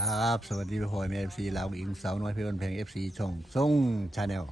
ครับ สวัสดีพ่อแม่เอฟซีลาวอิงสาวน้อยเพลินเพลงเอฟซีช่องส่งชาแนล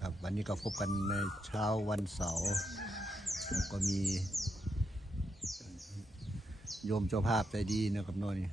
ครับวันนี้ก็พบกันในเช้าวันเสาร์แล้วก็มีโยมเจ้าภาพใจดีนะครับน่นนี่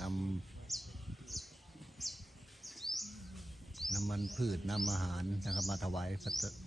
นำน้ำมันพืชนำอาหารนะครับ มาถวาย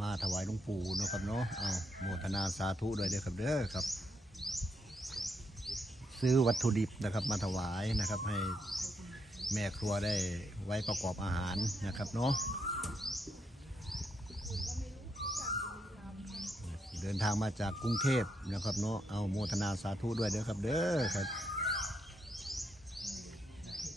มาถวายหลวงปู่นะครับเนาะเอาโมทนาสาธุด้วยเด้อครับเด้อครับ ซื้อวัตถุดิบนะครับมาถวายนะครับ ให้แม่ครัวได้ไว้ประกอบอาหารนะครับเนาะเดินทางมาจากกรุงเทพนะครับเนาะเอาโมทนาสาธุด้วยเด้อครับเด้อครับ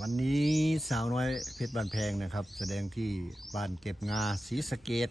วันนี้สาวน้อยเพชรบานแพงนะครับ แสดงที่บ้านเก็บงาศรีสะเกด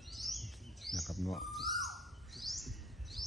นะครับเนาะ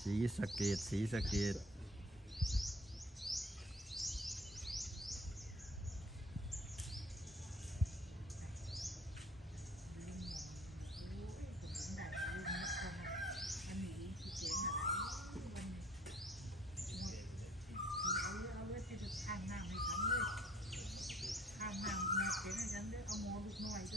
สีสะเกตสีสะเกต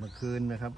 เมื่อ คืนนะครับ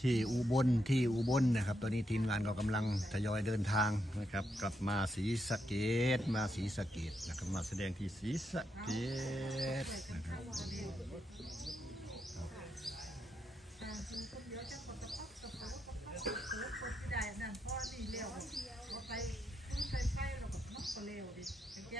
ที่อุบลที่อุบลนะครับ ตอนนี้ทีมงานก็กำลังทยอยเดินทางนะครับ กลับมาสีสะเกตมาสีสะเกตนะครับมาแสดงที่สีสะเกตนะครับ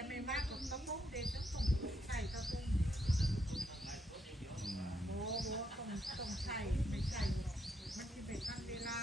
ไม่มากกับตะมุงเด็กต้องใส่ตะมุงโอ้โหต้องต้องใช่ไม่ใช่หรอกมันที่ไปทันเวลา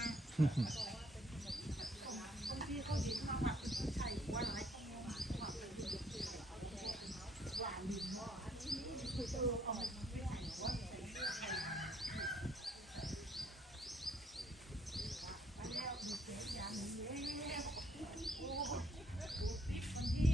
บางทีเขาดินมาหักเป็นใช่ว่าหลายชั่วโมงว่าหวานดินว่าอันนี้นี่คือตัวออกไม่ไหวว่าใส่เสื้อใครอันนี้มีเสียอย่างนี้โอ้บางที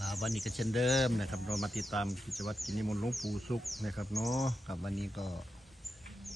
อ่า วันนี้ก็เช่นเดิมนะครับ เรามาติดตามกิจวัตรกินนิมนต์หลวงปู่สุขนะครับเนาะครับวันนี้ก็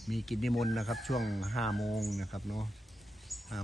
มีกินนิมนต์นะครับ ช่วงห้าโมงนะครับเนาะห้า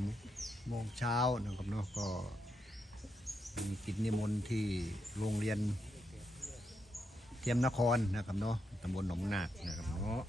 โมงเช้านะครับเนาะก็มีกินนิมนต์ที่โรงเรียนเทียมนครนะครับเนาะตำบลหนองนาคนะครับเนาะ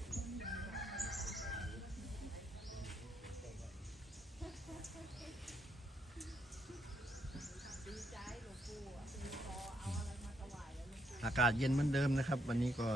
อากาศเย็นเหมือนเดิมนะครับ วันนี้ก็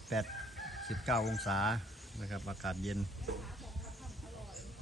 18 19 องศานะครับ อากาศเย็น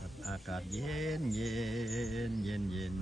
ครับอากาศเย็นเย็นเย็นเย็น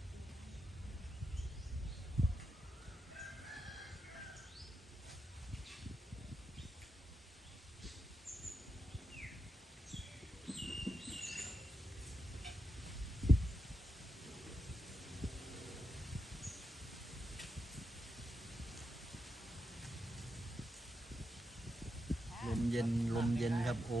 เย็นลมเย็นครับโอ้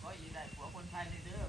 ขออีได้ผัวคน คนไทยเลยเด้อ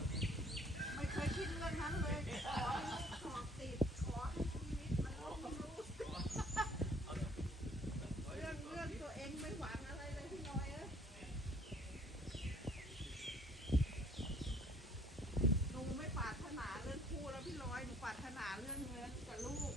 ไม่เคยคิดเรื่องนั้นเลย ขอให้ลูกสอบติด ขอให้ชีวิตมันรุ่งเรู้เรื่องเรื่องตัวเองไม่หวังอะไรเลยพี่น้อยเอ้ยหนูไม่ปรารถนาเรื่องคู่แล้วพี่น้อยหนูปรารถนาเรื่องเงินกับลูก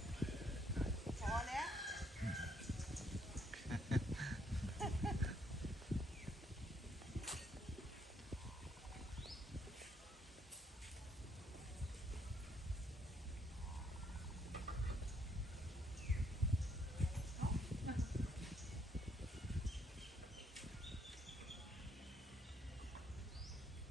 พอแล้ว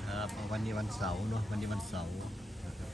ครับเอา วันนี้วันเสาร์เนาะวันนี้วันเสาร์นะครับ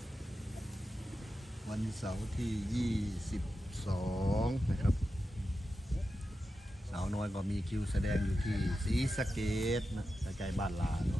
วันเสาร์ที่ยี่สิบสองนะครับ สาวน้อยก็มีคิวแสดงอยู่ที่ศรีสะเกดนะใกล้ๆบ้านลาเนาะ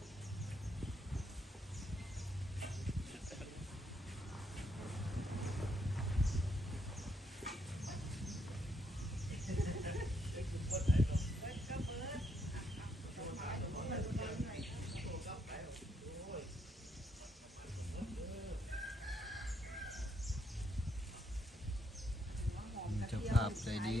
ใจดี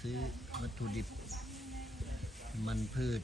ซื้อวัตถุดิบ มันพืช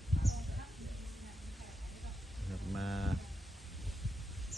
มา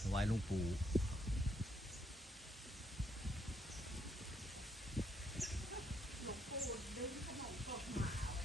ถวายหลวงปู่ หลวงปู่ดึงขนมกบหมาไว้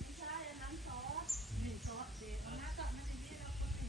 ไม่ใช่อันนั้นซอสนี่ซอสเด็ดเอาหน้าจับมันอย่างนี้แล้วก็นี่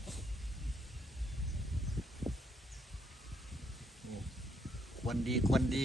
ควรดีควรดี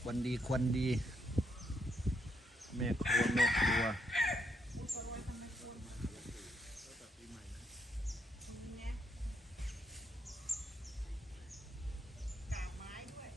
ควรดีควรดี แม่ครัวแม่ครัวอุปโรยทำไมโกนมาเนี่ยกางไม้ด้วย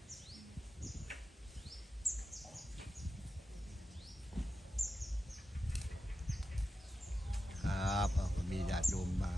ครับอะก็มีญาติโยมมา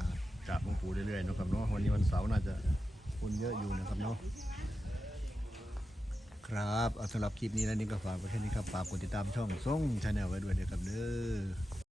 กราบหลวงปู่เรื่อยๆเนาะครับเนาะวันนี้วันเสาร์น่าจะคนเยอะอยู่นะครับเนาะ ครับเอาสำหรับคลิปนี้แล้วนี่ก็ฝากไว้แค่นี้ครับฝากกดติดตามช่องส่งชาแนลไว้ด้วยนะครับเด้อ